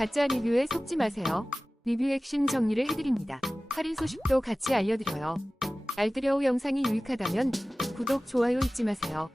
가짜 리뷰에 속지 마세요. 리뷰 핵심 정리를 해드립니다. 할인 소식도 같이 알려드려요. 알뜰여우 영상이 유익하다면 구독, 좋아요 잊지 마세요.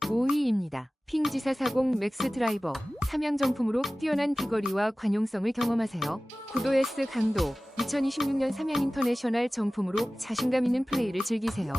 5위입니다. 핑지사 40 맥스 드라이버 삼양 정품으로 뛰어난 비거리와 관용성을 경험하세요. 구도 S 강도 2026년 삼양 인터내셔널 정품으로 자신감 있는 플레이를 즐기세요.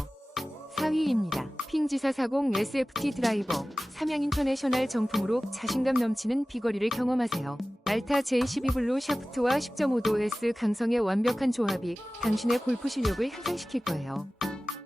4위입니다. 핑지사 40 SFT 드라이버 삼양 인터내셔널 정품으로 자신감 넘치는 비거리를 경험하세요. 알타 J12 블루 샤프트와 10.5도 S 강성의 완벽한 조합이 당신의 골프 실력을 향상시킬 거예요.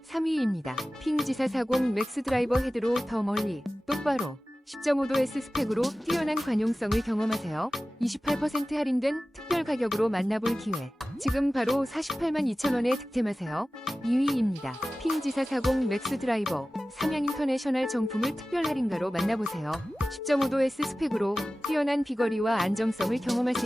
3위입니다. 핑지사 40 맥스 드라이버 헤드로 더 멀리 똑바로 10.5도 S 스펙으로 뛰어난 관용성을 경험하세요. 28% 할인된 특별 가격으로 만나볼 기회. 지금 바로 48만 2천원에 득템하세요. 2위입니다. 핑지사 40 맥스 드라이버 삼양 인터내셔널 정품을 특별 할인가로 만나보세요. 10.5도 S 스펙으로 뛰어난 비거리와 안정성을 경험할 수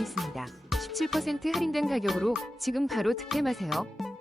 있습니다. 17% 할인된 가격으로 지금 바로 득템하세요.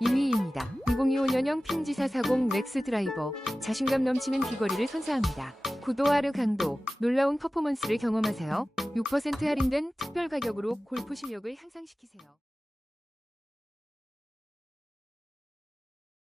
2위입니다. 2025년형 핑지사 40 맥스 드라이버 자신감 넘치는 비거리를 선사합니다. 구도하르 강도 놀라운 퍼포먼스를 경험하세요. 6% 할인된 특별 가격으로 골프 실력을 향상시키세요.